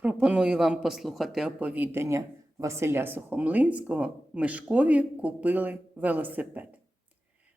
Пропоную вам послухати оповідання Василя Сухомлинського Мишкові купили велосипед.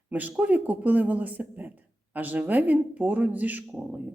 Мишкові купили велосипед, а живе він поруч зі школою,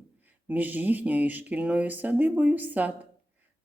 між їхньою шкільною садибою сад,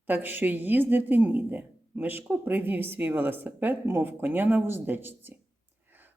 так що їздити ніде. Мишко привів свій велосипед, мов коня на вуздечці.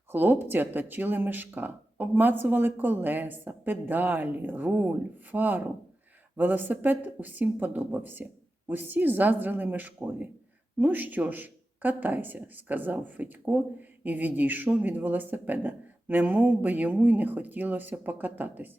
Хлопці оточили мишка, обмацували колеса, педалі, руль, фару. Велосипед усім подобався. Усі заздрили Мишкові. Ну що ж, катайся, сказав Федько і відійшов від велосипеда, немов би йому й не хотілося покататись.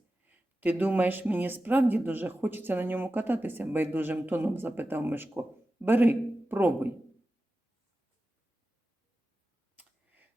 Ти думаєш, мені справді дуже хочеться на ньому кататися? байдужим тоном запитав Мишко. Бери, пробуй.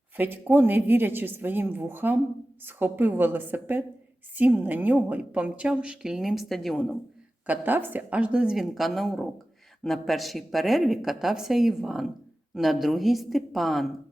Федько, не вірячи своїм вухам, схопив велосипед, сів на нього і помчав шкільним стадіоном. Катався аж до дзвінка на урок. На першій перерві катався Іван, на другій Степан,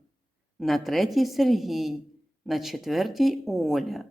на третій Сергій, на четвертій Оля.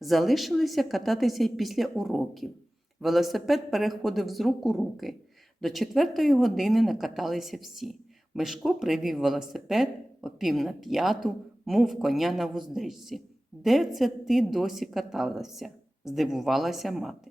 Залишилися кататися й після уроків. Велосипед переходив з рук у руки. До четвертої години накаталися всі. Мишко привів велосипед опів на п'яту, мов коня на вуздечці. Де це ти досі каталася? здивувалася мати.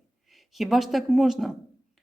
Хіба ж так можна?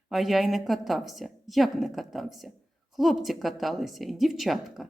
А я й не катався. Як не катався? Хлопці каталися і дівчатка.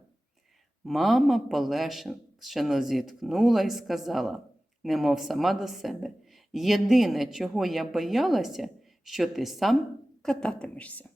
Мама полегшено зіткнула і сказала, немов сама до себе. Єдине, чого я боялася, що ти сам кататимешся.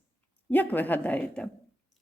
Як ви гадаєте?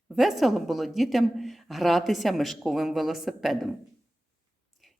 Весело було дітям гратися мишковим велосипедом.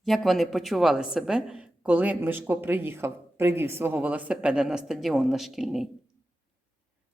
Як вони почували себе, коли Мишко приїхав, привів свого велосипеда на стадіон на шкільний?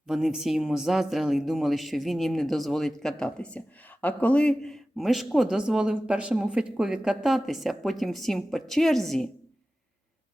Вони всі йому заздрили і думали, що він їм не дозволить кататися. А коли Мишко дозволив першому Федькові кататися, потім всім по черзі,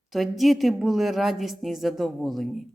то діти були радісні й задоволені.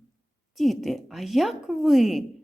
Діти, а як ви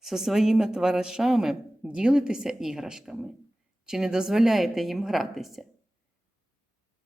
зі своїми товаришами ділитеся іграшками? Чи не дозволяєте їм гратися?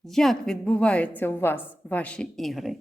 Як відбуваються у вас ваші ігри?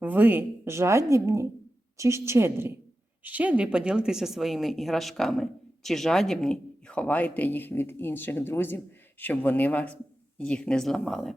Ви жадібні чи щедрі? Щедрі поділитися своїми іграшками, чи жадібні і ховаєте їх від інших друзів, щоб вони вас їх не зламали.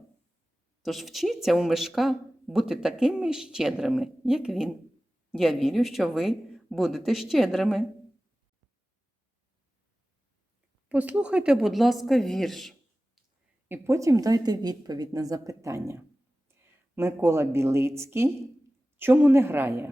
Тож вчіться у мишка бути такими щедрими, як він. Я вірю, що ви будете щедрими. Послухайте, будь ласка, вірш, і потім дайте відповідь на запитання. Микола Білицький чому не грає?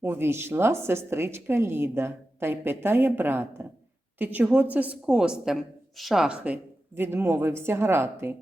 Увійшла сестричка Ліда та й питає брата Ти чого це з костем в шахи відмовився грати?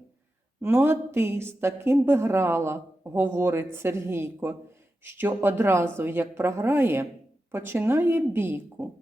Ну, а ти з таким би грала, говорить Сергійко, що одразу, як програє, починає бійку.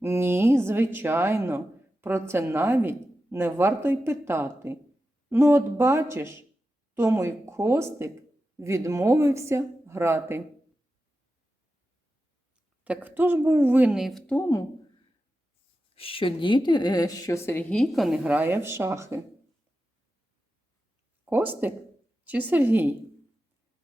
Ні, звичайно, про це навіть не варто й питати. Ну, от бачиш, тому й Костик відмовився грати. Так хто ж був винний в тому, що діти, е, що Сергійко не грає в шахи? Костик чи Сергій?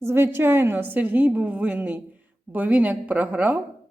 Звичайно, Сергій був винний, бо він, як програв,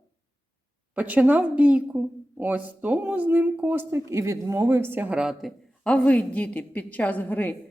починав бійку. Ось тому з ним Костик і відмовився грати. А ви, діти, під час гри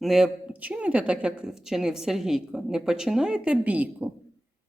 не чините так, як вчинив Сергійко, не починаєте бійку?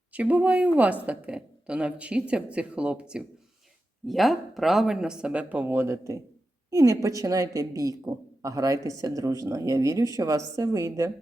Чи буває у вас таке? То навчіться в цих хлопців, як правильно себе поводити. І не починайте бійку, а грайтеся дружно. Я вірю, що у вас все вийде.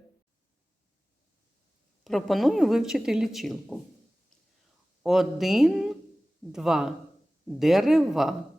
Пропоную вивчити лічилку. Один, два. Дерева.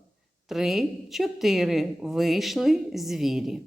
Три, чотири. Вийшли звірі.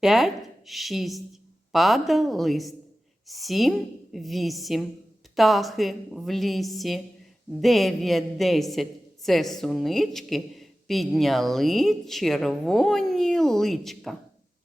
П'ять, шість. Пада лист. Сім, вісім. Птахи в лісі. Дев'ять, десять. Це сунички підняли червоні личка.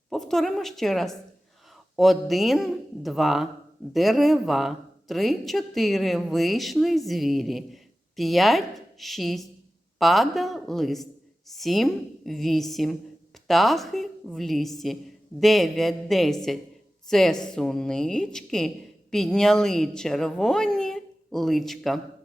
Повторимо ще раз. Один, два. Дерева. Три, чотири. Вийшли звірі. П'ять, шість. Пада лист. Сім, вісім. Птахи в лісі. Дев'ять, десять. Це сунички підняли червоні личка.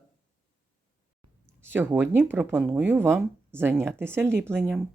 Сьогодні пропоную вам зайнятися ліпленням.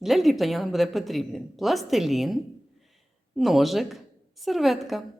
Для ліплення нам буде потрібен пластилін, ножик, серветка.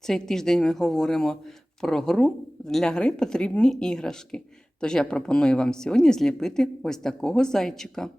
Цей тиждень ми говоримо про гру. Для гри потрібні іграшки. Тож я пропоную вам сьогодні зліпити ось такого зайчика.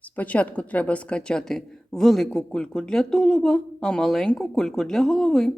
Спочатку треба скачати велику кульку для тулуба, а маленьку кульку для голови.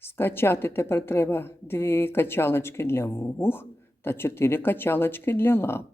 Скачати тепер треба дві качалочки для вух та чотири качалочки для лап.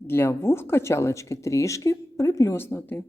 Для вух качалочки трішки приплюснути.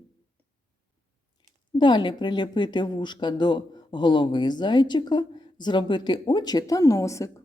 Далі приліпити вушка до голови зайчика, зробити очі та носик.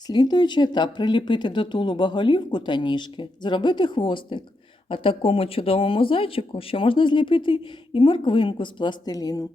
Слідуючий етап приліпити до тулуба голівку та ніжки, зробити хвостик. А такому чудовому зайчику ще можна зліпити і морквинку з пластиліну.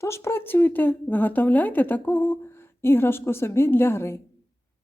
Тож працюйте, виготовляйте такого іграшку собі для гри.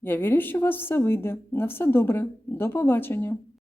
Я вірю, що у вас все вийде. На все добре. До побачення!